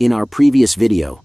In our previous video,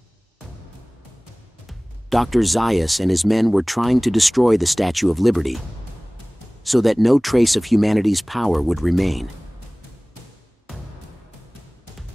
Dr. Zaius and his men were trying to destroy the Statue of Liberty so that no trace of humanity's power would remain.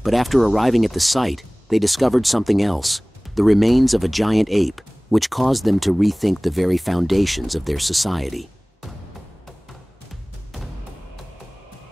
But after arriving at the site, they discovered something else, the remains of a giant ape, which caused them to rethink the very foundations of their society.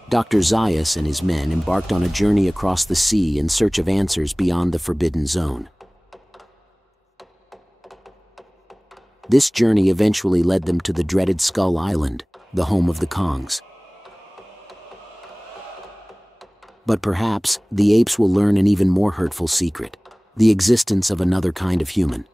Dr. Zaius and his men embarked on a journey across the sea in search of answers beyond the Forbidden Zone. This journey eventually led them to the dreaded Skull Island, the home of the Kongs. But perhaps the apes will learn an even more hurtful secret, the existence of another kind of human.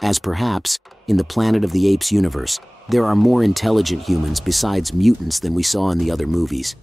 As perhaps, in the Planet of the Apes universe, there are more intelligent humans besides mutants than we saw in the other movies.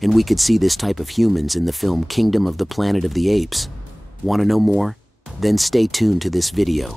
And we could see this type of humans in the film Kingdom of the Planet of the Apes. Want to know more? Then stay tuned to this video.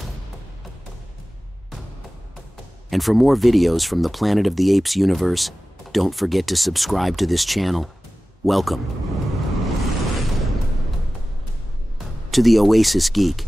And for more videos from the Planet of the Apes universe, don't forget to subscribe to this channel. Welcome to the Oasis Geek.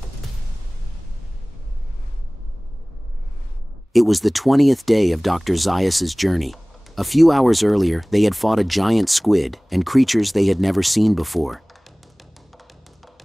It was the 20th day of Dr. Zaius's journey. A few hours earlier, they had fought a giant squid and creatures they had never seen before.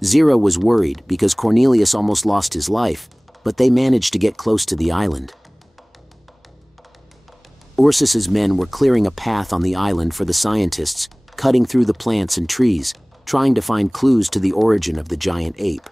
Zira was worried because Cornelius almost lost his life, but they managed to get close to the island. Ursus's men were clearing a path on the island for the scientists, cutting through the plants and trees, trying to find clues to the origin of the giant ape.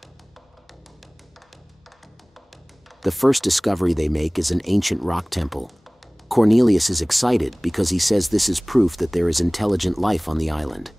The first discovery they make is an ancient rock temple. Cornelius is excited because he says this is proof that there is intelligent life on the island.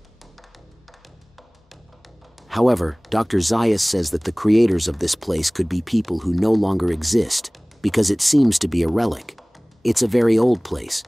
However, Dr. Zaius says that the creators of this place could be people who no longer exist because it seems to be a relic. It's a very old place.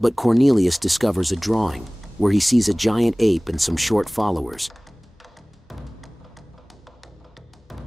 But Cornelius discovers a drawing where he sees a giant ape and some short followers.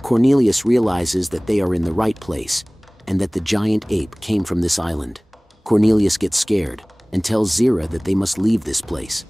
Cornelius realizes that they are in the right place and that the giant ape came from this island. Cornelius gets scared and tells Zira that they must leave this place.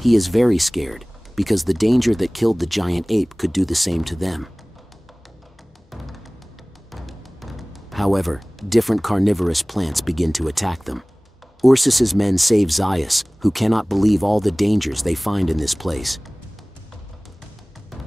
He is very scared because the danger that killed the giant ape could do the same to them. However, different carnivorous plants begin to attack them. Ursus's men save Zaius, who cannot believe all the dangers they find in this place.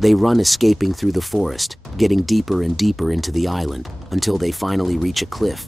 They run escaping through the forest, getting deeper and deeper into the island, until they finally reach a cliff.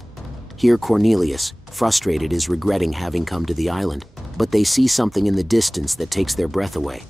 Here Cornelius, frustrated, is regretting having come to the island, but they see something in the distance that takes their breath away.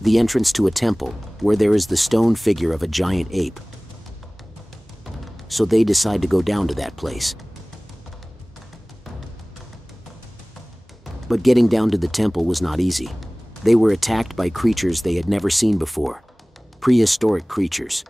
The entrance to a temple, where there is the stone figure of a giant ape. So they decide to go down to that place. But getting down to the temple was not easy. They were attacked by creatures they had never seen before. Prehistoric creatures.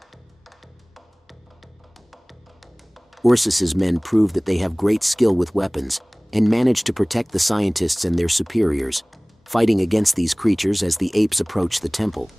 Ursus's men prove that they have great skill with weapons and manage to protect the scientists and their superiors, fighting against these creatures as the apes approach the temple.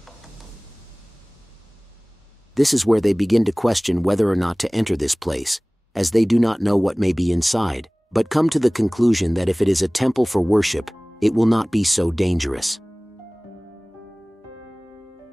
This is where they begin to question whether or not to enter this place, as they do not know what may be inside, but come to the conclusion that if it is a temple for worship, it will not be so dangerous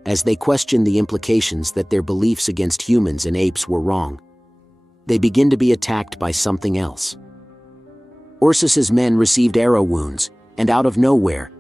as they question the implications that their beliefs against humans and apes were wrong. They begin to be attacked by something else. Ursus's men received arrow wounds, and out of nowhere,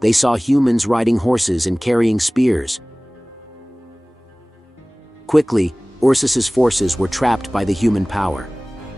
they saw humans riding horses and carrying spears. Quickly, Ursus's forces were trapped by the human power.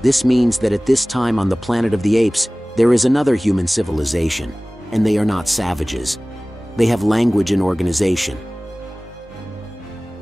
This means that at this time on the planet of the apes, there is another human civilization, and they are not savages. They have language and organization.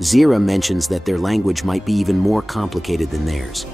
Zira mentions that their language might be even more complicated than theirs.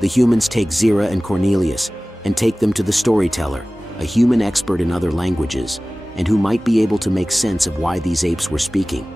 The humans take Zira and Cornelius and take them to the storyteller, a human expert in other languages, and who might be able to make sense of why these apes were speaking.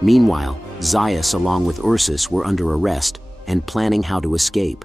Meanwhile, Zaius along with Ursus were under arrest and planning how to escape.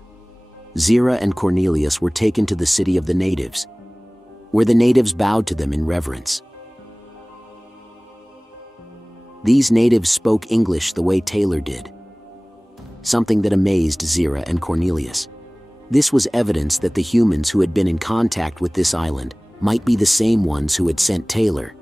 Zira and Cornelius were taken to the city of the natives, where the natives bowed to them in reverence. These natives spoke English the way Taylor did, something that amazed Zira and Cornelius. This was evidence that the humans who had been in contact with this island might be the same ones who had sent Taylor.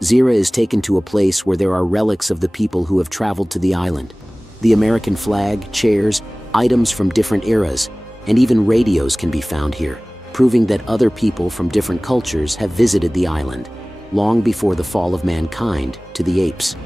Zira is taken to a place where there are relics of the people who have traveled to the island. The American flag, chairs, items from different eras, and even radios can be found here, proving that other people from different cultures have visited the island, long before the fall of mankind to the apes.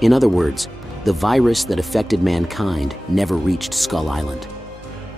In other words, the virus that affected mankind never reached Skull Island.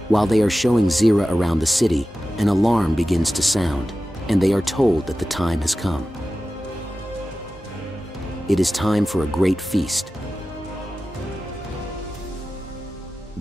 While they are showing Zira around the city, an alarm begins to sound, and they are told that the time has come. It is time for a great feast.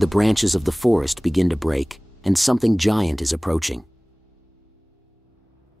The branches of the forest begin to break, and something giant is approaching.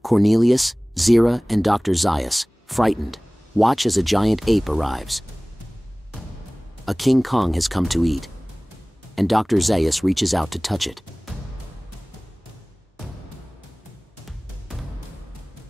Cornelius, Zira, and Dr. Zaius, frightened, watch as a giant ape arrives. A King Kong has come to eat, and Dr. Zaius reaches out to touch it.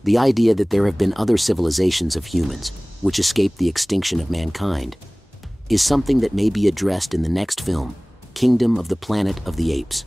The idea that there have been other civilizations of humans which escaped the extinction of mankind is something that may be addressed in the next film, Kingdom of the Planet of the Apes.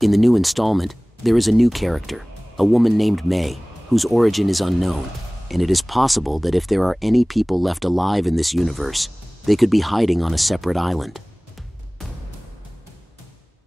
In the new installment, there is a new character, a woman named Mae, whose origin is unknown, and it is possible that if there are any people left alive in this universe, they could be hiding on a separate island.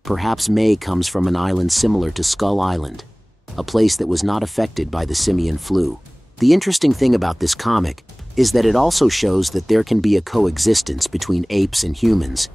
Perhaps Mae comes from an island similar to Skull Island, a place that was not affected by the simian flu. The interesting thing about this comic is that it also shows that there can be a coexistence between apes and humans.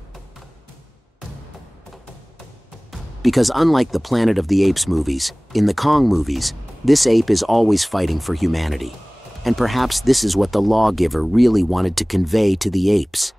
Because unlike the Planet of the Apes movies, in the Kong movies, this ape is always fighting for humanity. And perhaps this is what the lawgiver really wanted to convey to the apes.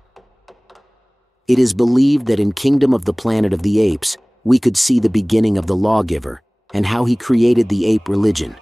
It is believed that in Kingdom of the Planet of the Apes, we could see the beginning of the lawgiver and how he created the ape religion,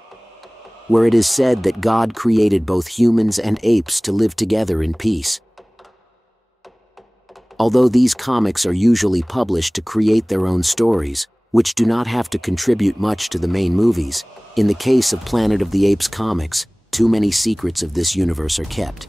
where it is said that God created both humans and apes to live together in peace. Although these comics are usually published to create their own stories, which do not have to contribute much to the main movies, in the case of Planet of the Apes comics, too many secrets of this universe are kept.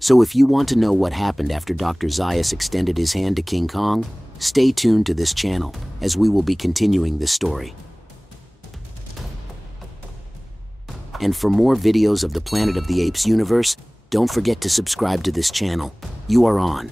So if you want to know what happened after Dr. Zaius extended his hand to King Kong, stay tuned to this channel, as we will be continuing this story. And for more videos of the Planet of the Apes universe, don't forget to subscribe to this channel. You are on.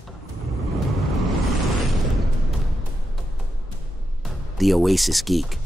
The Oasis Geek.